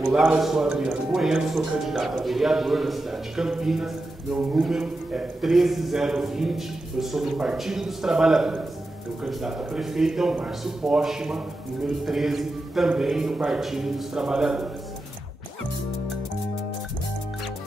Olá, eu sou Adriano Bueno, sou candidato a vereador na cidade de Campinas. Meu número é 13020, eu sou do Partido dos Trabalhadores. Meu candidato a prefeito é o Márcio Póstima, número 13, também do Partido dos Trabalhadores.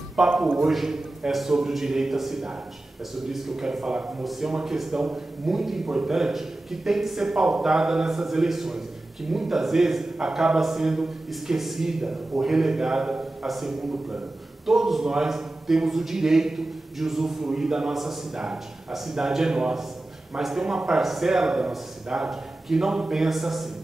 O papo hoje é sobre o direito à cidade. É sobre isso que eu quero falar com você. É uma questão muito importante que tem que ser pautada nessas eleições que muitas vezes acaba sendo esquecida ou relegada a segundo plano. Todos nós temos o direito de usufruir da nossa cidade. A cidade é nossa. Mas tem uma parcela da nossa cidade que não pensa assim,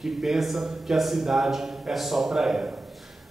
que pensa que a cidade é só para ela.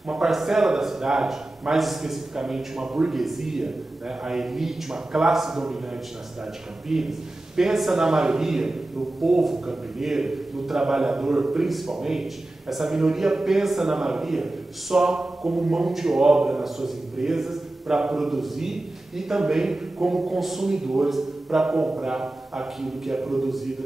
Uma parcela da cidade, mais especificamente uma burguesia, né, a elite, uma classe dominante na cidade de Campinas, pensa na maioria, no povo campineiro, no trabalhador principalmente, essa minoria pensa na maioria só como mão de obra nas suas empresas para produzir e também como consumidores para comprar aquilo que é produzido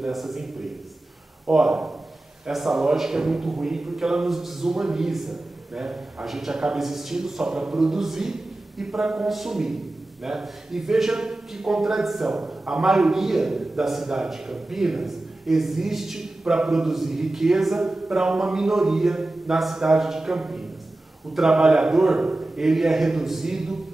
nessas empresas. Ora, essa lógica é muito ruim porque ela nos desumaniza. Né? A gente acaba existindo só para produzir e para consumir. Né? E veja que contradição. A maioria da cidade de Campinas existe para produzir riqueza para uma minoria na cidade de Campinas. O trabalhador ele é reduzido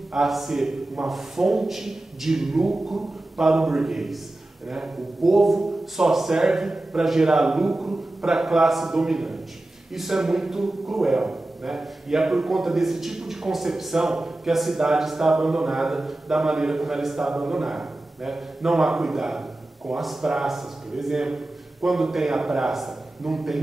a ser uma fonte de lucro para o burguês. Né? O povo só serve para gerar lucro para a classe dominante. Isso é muito cruel. Né? E é por conta desse tipo de concepção que a cidade está abandonada da maneira como ela está abandonada. Né? Não há cuidado com as praças, por exemplo. Quando tem a praça, não tem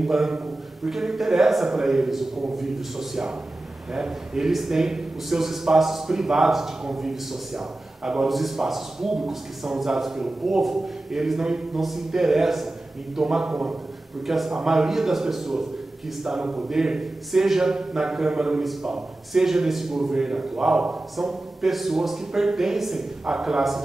banco, porque não interessa para eles o convívio social. Né? Eles têm os seus espaços privados de convívio social. Agora, os espaços públicos que são usados pelo povo, eles não, não se interessam em tomar conta, porque a maioria das pessoas que está no poder, seja na Câmara Municipal, seja nesse governo atual, são pessoas que pertencem à classe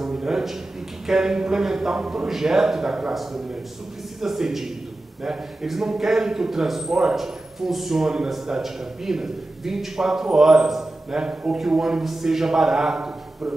dominante e que querem implementar um projeto da classe dominante. Isso precisa ser dito. Né? Eles não querem que o transporte funcione na cidade de Campinas 24 horas, né? ou que o ônibus seja barato,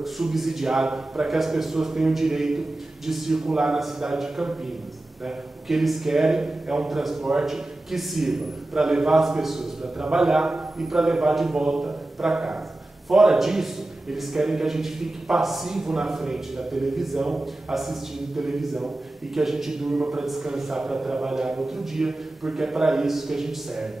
subsidiado, para que as pessoas tenham o direito de circular na cidade de Campinas. Né? O que eles querem é um transporte que sirva para levar as pessoas para trabalhar e para levar de volta para casa. Fora disso, eles querem que a gente fique passivo na frente da televisão, assistindo televisão, e que a gente durma para descansar, para trabalhar no outro dia, porque é para isso que a gente serve,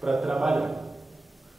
para trabalhar.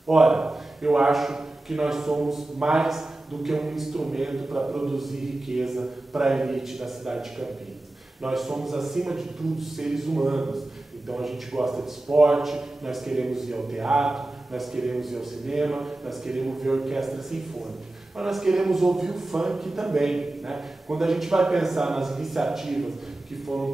Ora, eu acho que nós somos mais do que um instrumento para produzir riqueza para a elite da cidade de Campinas. Nós somos, acima de tudo, seres humanos. Então a gente gosta de esporte, nós queremos ir ao teatro, nós queremos ir ao cinema, nós queremos ver orquestra sinfônica. Mas nós queremos ouvir o funk também. Né? Quando a gente vai pensar nas iniciativas que foram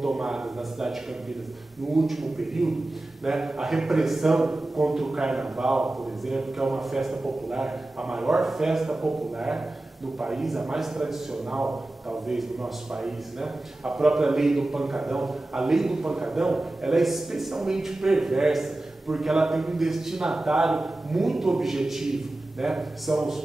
tomadas na cidade de Campinas no último período, né? a repressão contra o carnaval, por exemplo, que é uma festa popular, a maior festa popular do país, a mais tradicional, talvez, do nosso país, né? A própria lei do pancadão. A lei do pancadão, ela é especialmente perversa, porque ela tem um destinatário muito objetivo, né? São os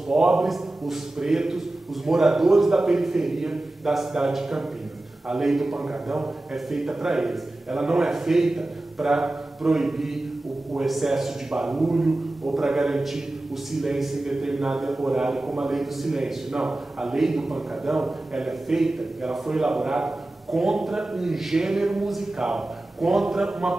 pobres, os pretos, os moradores da periferia da cidade de Campinas. A lei do pancadão é feita para eles. Ela não é feita para proibir o, o, excesso de barulho ou para garantir o silêncio em determinado horário, como a lei do silêncio. Não, a lei do pancadão ela é feita, ela foi elaborada contra um gênero musical, contra uma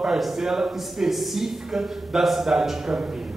parcela específica da cidade de Campinas.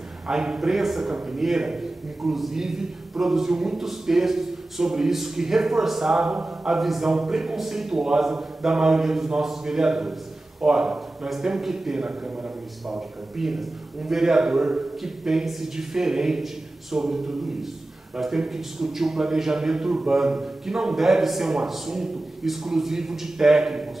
A imprensa campineira, inclusive, produziu muitos textos sobre isso que reforçavam a visão preconceituosa da maioria dos nossos vereadores. Ora, nós temos que ter na Câmara Municipal de Campinas um vereador que pense diferente sobre tudo isso. Nós temos que discutir o planejamento urbano, que não deve ser um assunto exclusivo de técnicos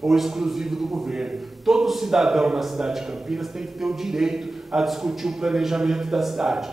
ou exclusivo do governo. Todo cidadão na cidade de Campinas tem que ter o direito a discutir o planejamento da cidade.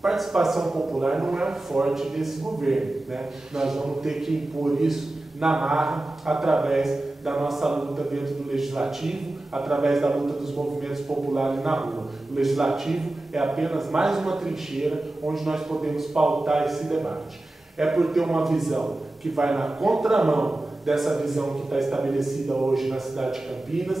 Participação popular não é um forte desse governo. Né? Nós vamos ter que impor isso na marra através da nossa luta dentro do Legislativo, através da luta dos movimentos populares na rua. O Legislativo é apenas mais uma trincheira onde nós podemos pautar esse debate. É por ter uma visão que vai na contramão dessa visão que está estabelecida hoje na cidade de Campinas,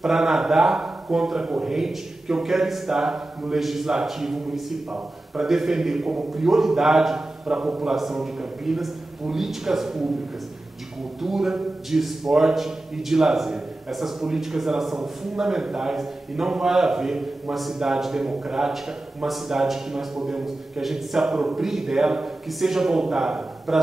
para nadar contra a corrente, que eu quero estar no Legislativo Municipal, para defender como prioridade para a população de Campinas políticas públicas de cultura, de esporte e de lazer. Essas políticas elas são fundamentais e não vai haver uma cidade democrática, uma cidade que nós podemos, que a gente se aproprie dela, que seja voltada para a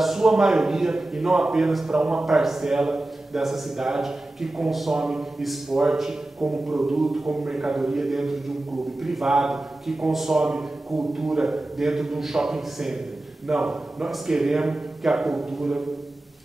sua maioria e não apenas para uma parcela dessa cidade que consome esporte como produto, como mercadoria dentro de um clube privado, que consome cultura dentro de um shopping center. Não, nós queremos que a cultura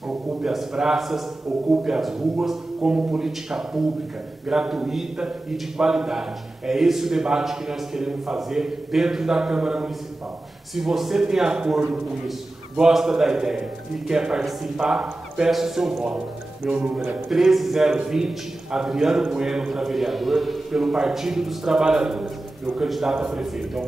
ocupe as praças, ocupe as ruas como política pública, gratuita e de qualidade. É esse o debate que nós queremos fazer dentro da Câmara Municipal. Se você tem acordo com isso, gosta da ideia e quer participar, peço o seu voto. Meu número é 13020, Adriano Bueno para vereador, pelo Partido dos Trabalhadores. Meu candidato a prefeito é o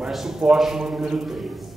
Márcio Postman, número 13.